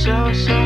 小小